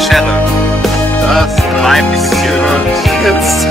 Sheriff. Das Weibliche Sheriff. Jetzt.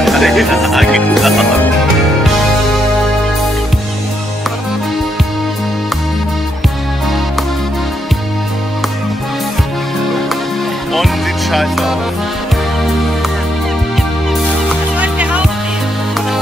Genau. Und sieht scheiße aus.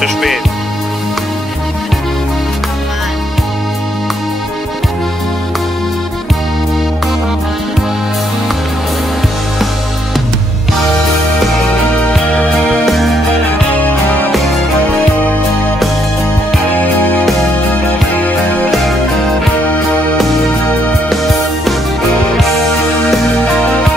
Zu spät.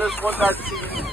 Alles runterziehen,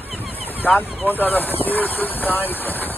ganz runter, dass das Segel schön kann.